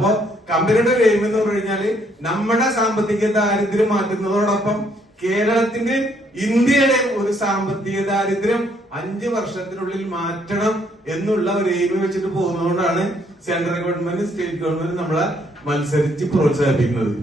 അപ്പോ കമ്പനിയുടെ ഒരു എയിം എന്ന് പറഞ്ഞു കഴിഞ്ഞാൽ നമ്മുടെ സാമ്പത്തിക ദാരിദ്ര്യം മാറ്റുന്നതോടൊപ്പം കേരളത്തിന്റെ ഇന്ത്യയുടെ ഒരു സാമ്പത്തിക ദാരിദ്ര്യം അഞ്ച് വർഷത്തിനുള്ളിൽ മാറ്റണം എന്നുള്ള ഒരു എയിം വെച്ചിട്ട് പോകുന്നതുകൊണ്ടാണ് സെൻട്രൽ ഗവൺമെന്റ് സ്റ്റേറ്റ് ഗവൺമെന്റ് നമ്മളെ മത്സരിച്ച് പ്രോത്സാഹിപ്പിക്കുന്നത്.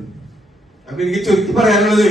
അപ്പൊ എനിക്ക് ചുരുക്കി പറയാനുള്ളത്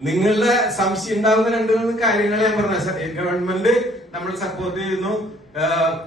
നിങ്ങളുടെ സംശയം ഉണ്ടാകുന്ന രണ്ട് മൂന്ന് കാര്യങ്ങൾ ഞാൻ പറഞ്ഞ ഗവൺമെന്റ് നമ്മൾ സപ്പോർട്ട് ചെയ്യുന്നു.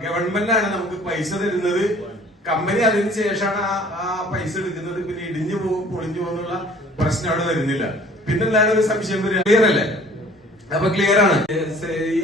ഗവൺമെന്റ് ആണ് നമുക്ക് പൈസ തരുന്നത്. കമ്പനി അതിന് ശേഷമാണ് ആ പൈസ എടുക്കുന്നത്. പിന്നെ ഇടിഞ്ഞു പോകും പൊളിഞ്ഞു പോകുന്നുള്ള പ്രശ്നം അവിടെ വരുന്നില്ല. പിന്നെ എന്താണ് ഒരു സംശയം വരിക? ക്ലിയർ അല്ലേ? അപ്പൊ ക്ലിയർ ആണ്. ഈ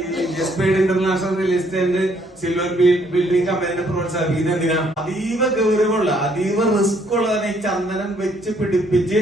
international real estate silver building കമ്പനിനെ പ്രോത്സാഹിപ്പിക്കുന്നത് എന്തിനാ? അതീവ ഗൗരവമുള്ള അതീവ റിസ്ക് ഉള്ളതാണ് ഈ ചന്ദനം വെച്ച് പിടിപ്പിച്ച്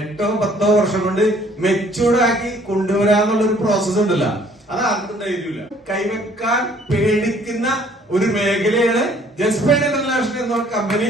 എട്ടോ പത്തോ വർഷം കൊണ്ട് മെച്ചൂർഡ് ആക്കി കൊണ്ടുവരാന്നുള്ള ഒരു പ്രോസസ് ഉണ്ടല്ല. അത് ആർക്കും ധൈര്യമില്ല കൈവെക്കാൻ പേടിക്കുന്ന ഒരു മേഖലയാണ് ജസ്പേഡ് ഇന്റർനാഷണൽ എന്ന കമ്പനി